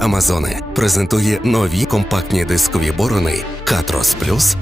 Амазони презентує нові компактні дискові борони Катрос Plus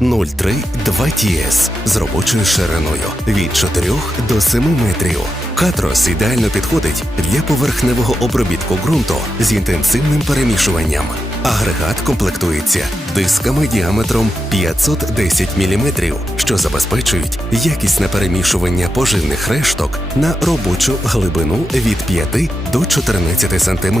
03 2TS з робочою шириною від 4 до 7 метрів. Катрос ідеально підходить для поверхневого обробітку ґрунту з інтенсивним перемішуванням. Агрегат комплектується дисками діаметром 510 мм, що забезпечують якісне перемішування поживних решток на робочу глибину від 5 до 14 см.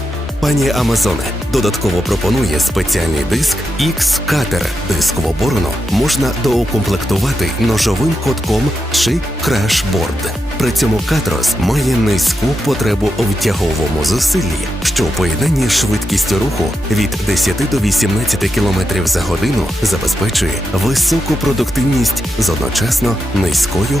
Пані Амазоне додатково пропонує спеціальний диск X-Cutter. Дискову борону можна доукомплектувати ножовим котком чи крашборд. При цьому Катрос має низьку потребу у тяговому зусиллі, що у поєднанні з швидкістю руху від 10 до 18 км за годину забезпечує високу продуктивність з одночасно низькою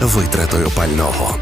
витратою пального.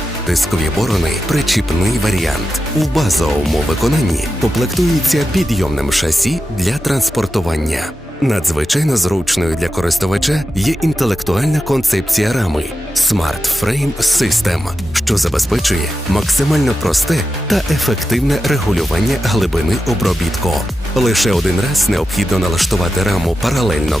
Дискові борони причіпний варіант. У базовому виконанні комплектується підйомним шасі для транспортування. Надзвичайно зручною для користувача є інтелектуальна концепція рами Smart Frame System, що забезпечує максимально просте та ефективне регулювання глибини обробітку. Лише один раз необхідно налаштувати раму паралельно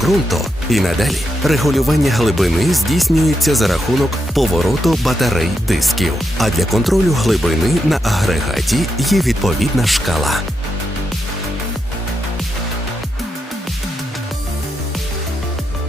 ґрунту, і надалі регулювання глибини здійснюється за рахунок повороту батарей дисків. А для контролю глибини на агрегаті є відповідна шкала.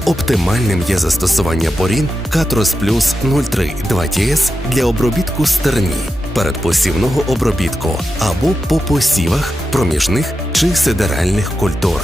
Оптимальним є застосування порін Катрос Плюс 03 2TS для обробітку стерні, передпосівного обробітку або по посівах проміжних чи сидеральних культур.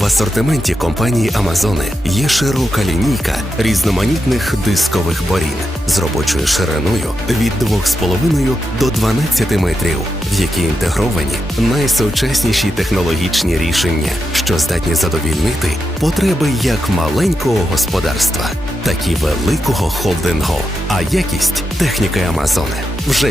В асортименті компанії Амазони є широка лінійка різноманітних дискових борін з робочою шириною від 2,5 до 12 метрів, в які інтегровані найсучасніші технологічні рішення, що здатні задовільнити потреби як маленького господарства, так і великого холдингу. А якість техніки Амазони вже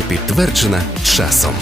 підтверджена часом.